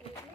ดีไหม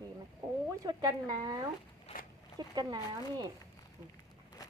ดีไหมโอ้ยชุดกันหนาวชุดกันหนาวนี่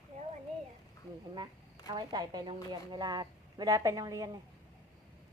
แล้วอันนี้อะนี่เห็นไหมเอาไว้ใส่ไปโรงเรียนเวลา เวลาไปโรงเรียนเนี่ย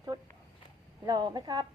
ชุดหล่อไหมครับ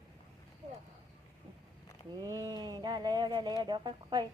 นี่ได้แล้วได้แล้วเดี๋ยวค่อยค่อย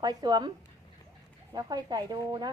ค่อยสวม แล้วค่อยใส่ดูนะ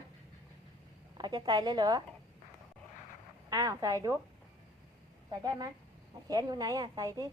เอาจะใส่เลยเหรออ้าวใส่ดูใส่ได้ไหมแขนอยู่ไหนอะใส่ดิ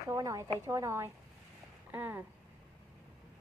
โชว์หน่อย ใส่โชว์หน่อย อ่า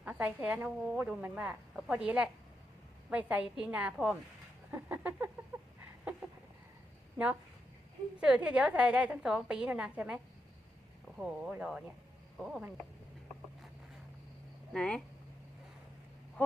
เอาใส่แขนโอ้ดูเหมือนว่าพอดีแหละไว้ใส่พีนาพร้อม เนาะสื่อที่เดียวใส่ได้ทั้งสองปีแล้วนะใช่ไหมโอ้โหหล่อเนี่ย โอ้มัน ไหนโห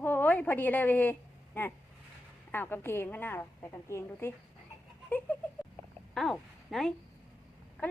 โหยพอดีเลยเวยน่ะอ้าวกางเกงก็น่าหรอใส่กางเกงดูสิอ้าวไหน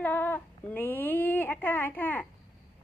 ก็รอนี่อาก้าอาก้า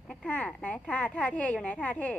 อาก้าไหนท่าท่าเท่อยู่ไหนท่าเท่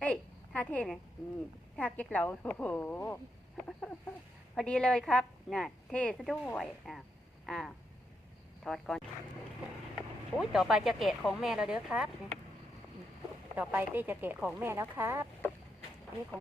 เอ้ยท่าเท่เนี่ยนี่ท่าเก๊กเหลาโอ้โหพอดีเลยครับน่ะเท่ซะด้วยอ้าวอ้าวถอดก่อนอุ้ยต่อไปจะแกะของแม่เราเด้อครับ ต่อไปตี้จะเกะของแม่แล้วครับนี่ของ